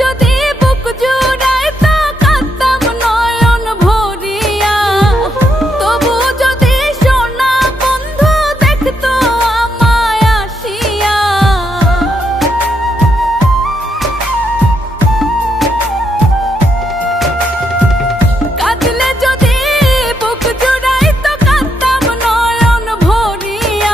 যদি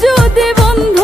যদি বন্ধু